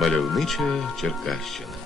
Мальовнича Черкащина.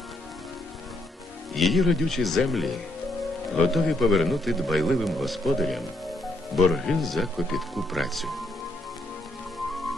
Її родючі землі готові повернути дбайливим господарям борги за копітку працю.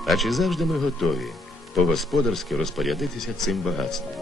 А чи завжди ми готові по-господарськи розпорядитися цим багатством?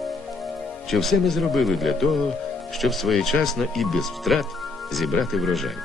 Чи все ми зробили для того, щоб своєчасно і без втрат зібрати врожай?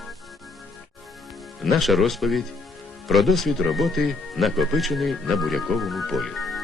Наша розповідь про досвід роботи, накопичений на буряковому полі.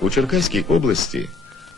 У Черкаській області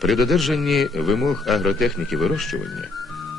при додержанні вимог агротехніки вирощування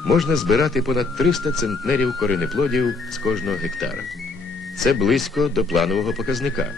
можна збирати понад 300 центнерів коренеплодів з кожного гектара. Це близько до планового показника,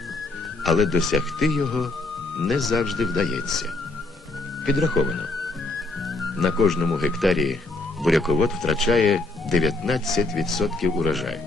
але досягти його не завжди вдається. Підраховано. На кожному гектарі буряковод втрачає 19% урожаю.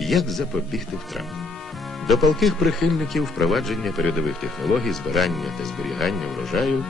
Як запобігти втратам? До палких прихильників впровадження передових технологій збирання та зберігання врожаю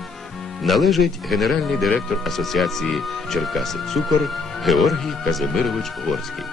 належить генеральний директор Асоціації Черкаси Цукор Георгій Казимирович Горський.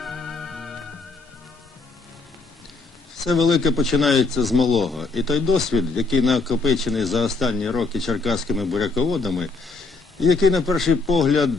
Все велике починається з малого. І той досвід, який накопичений за останні роки черкаськими буряководами, який на перший погляд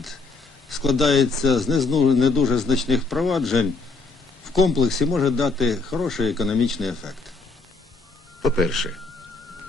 складається з не дуже значних впроваджень, в комплексі може дати хороший економічний ефект. По-перше,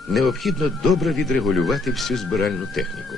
необхідно добре відрегулювати всю збиральну техніку.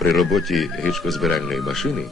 При роботі гичкозбиральної машини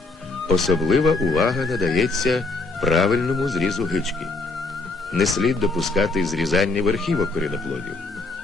особлива увага надається правильному зрізу гички. Не слід допускати зрізання верхівок коріноплодів,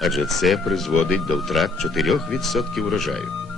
адже це призводить до втрат 4% врожаю.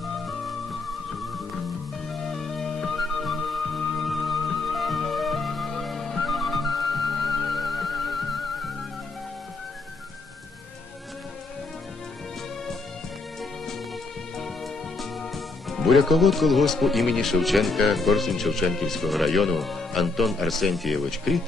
Буряковод колгоспу імені Шевченка Корсунь-Шевченківського району Антон Арсентієвич Кріт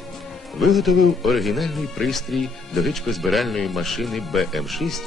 виготовив оригінальний пристрій до гичкозбиральної машини БМ-6,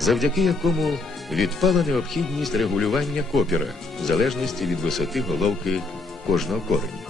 завдяки якому відпала необхідність регулювання копіра в залежності від висоти головки кожного кореня.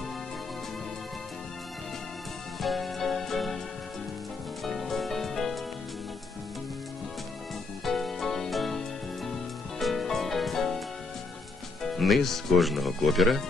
Низ кожного копіра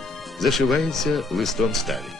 зашивається листом сталі.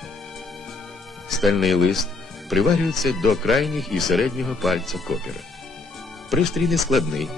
Стальний лист приварюється до крайніх і середнього пальця копіра. Пристрій не складний,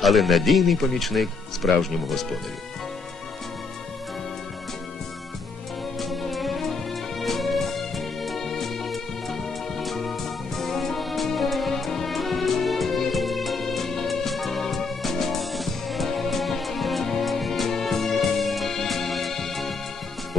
але надійний помічник справжньому господарю.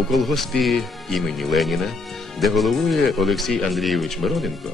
У колгоспі імені Леніна, де головує Олексій Андрійович Мироненко,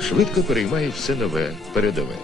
швидко переймає все нове, передове.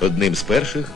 Одним з перших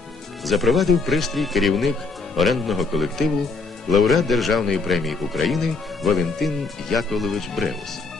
запровадив пристрій керівник орендного колективу, лауреат Державної премії України Валентин Яковлевич Бреус.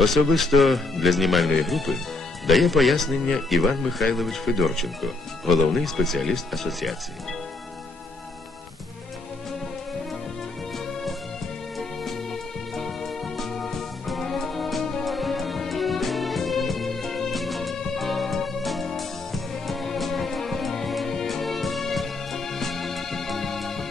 Особисто для знімальної групи дає пояснення Іван Михайлович Федорченко, головний спеціаліст асоціації.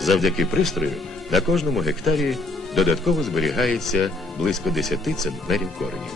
Завдяки пристрою на кожному гектарі додатково зберігається близько 10 центнерів коренів.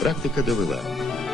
Практика довела,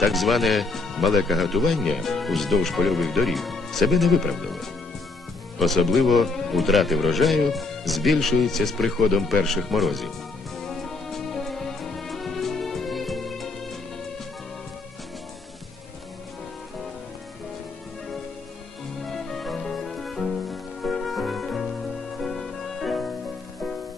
так зване мале кагатування уздовж польових доріг себе не виправдало. Особливо втрати врожаю збільшуються з приходом перших морозів.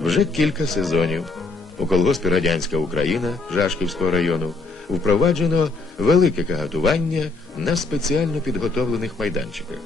Вже кілька сезонів у колгоспі Радянська Україна Жашківського району впроваджено велике кагатування на спеціально підготовлених майданчиках.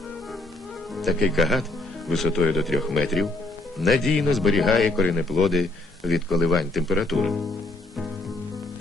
Такий кагат висотою до трьох метрів надійно зберігає коренеплоди від коливань температури.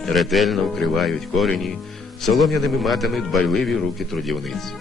Ретельно вкривають корені солом'яними матами дбайливі руки трудівниць.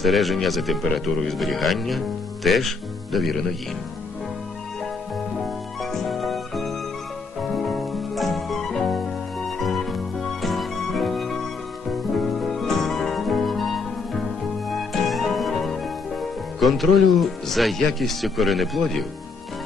Спостереження за температурою зберігання теж довірено їм. Контролю за якістю коренеплодів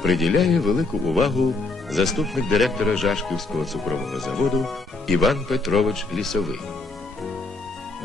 приділяє велику увагу заступник директора Жашківського цукрового заводу Іван Петрович Лісовий.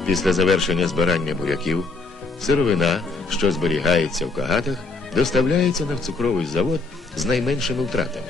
Після завершення збирання буряків сировина, що зберігається в кагатах, доставляється на цукровий завод з найменшими втратами.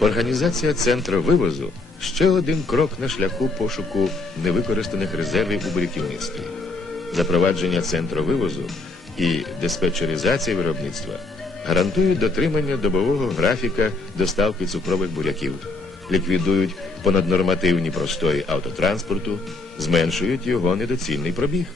Організація центру вивозу ще один крок на шляху пошуку невикористаних резервів у буряківництві. Запровадження центру вивозу і диспетчеризація виробництва гарантують дотримання добового графіка доставки цукрових буряків, ліквідують понаднормативні простої автотранспорту, зменшують його недоцільний пробіг.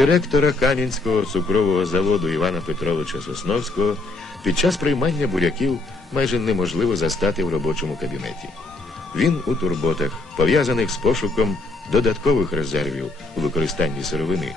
Директора Кам'янського цукрового заводу Івана Петровича Сосновського під час приймання буряків майже неможливо застати в робочому кабінеті. Він у турботах, пов'язаних з пошуком додаткових резервів у використанні сировини.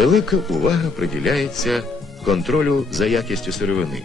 Велика увага приділяється контролю за якістю сировини.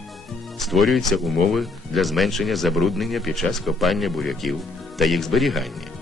Створюються умови для зменшення забруднення під час копання буряків та їх зберігання.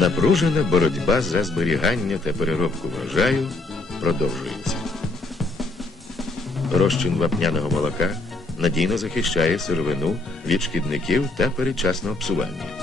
Напружена боротьба за зберігання та переробку врожаю продовжується. Розчин вапняного молока надійно захищає сировину від шкідників та передчасного псування.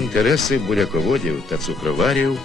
Інтереси буряководів та цукроварів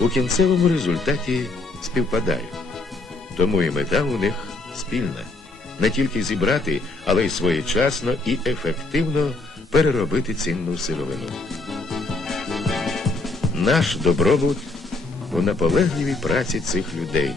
у кінцевому результаті співпадають. Тому і мета у них спільна. Не тільки зібрати, але й своєчасно і ефективно переробити цінну сировину. Наш добробут у наполегливій праці цих людей,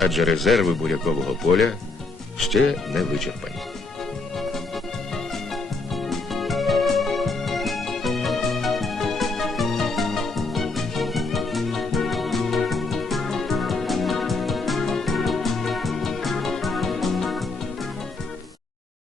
адже резерви бурякового поля ще не вичерпані.